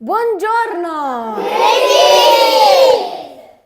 Бонджорно!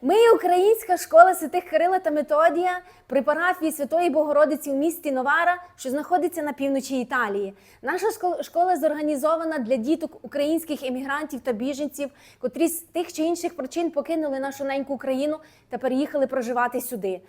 Ми українська школа святих Кирила та Методія при парафії Святої Богородиці у місті Новара, що знаходиться на півночі Італії. Наша школа зорганізована для діток українських емігрантів та біженців, котрі з тих чи інших причин покинули нашу неньку Україну та переїхали проживати сюди.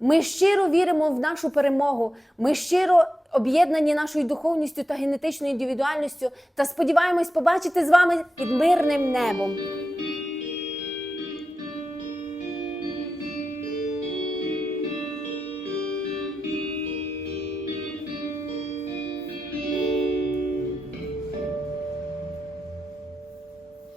Ми щиро віримо в нашу перемогу. Ми щиро об'єднані нашою духовністю та генетичною індивідуальністю та сподіваємось побачити з вами під мирним небом.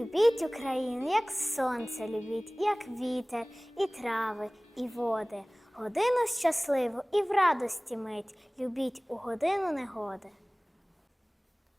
Любіть Україну, як сонце любіть, як вітер, і трави, і води. Годину щасливу і в радості мить. Любіть у годину негоди.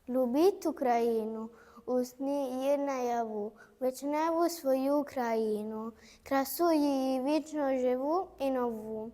Любіть Україну, у сні і наяву, вичневу свою країну, красу її вічно живу і нову,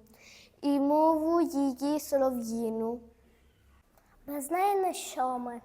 і мову її солов'їну. Без неї не що ми,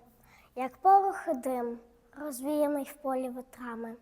як порох дим, розвіяний в полі вітрами.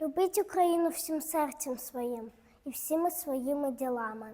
Любіть Україну всім серцем своїм і всіми своїми ділами.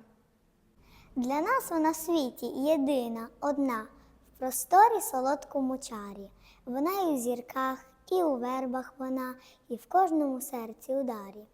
Для нас вона в світі єдина, одна, в просторі солодкому чарі. Вона і в зірках, і у вербах вона, і в кожному серці ударі.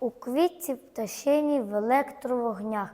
У квітці пташині в електровогнях,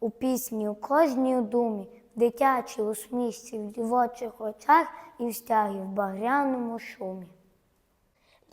у пісні у кожній думі, в дитячій усмішці, в дівочих очах і в стягі в багряному шумі.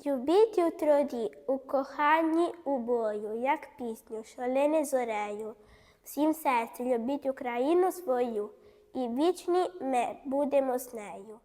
Любіть у труді, у коханні у бою, як пісню, що зорею. Всім серці любіть Україну свою, і вічні ми будемо з нею.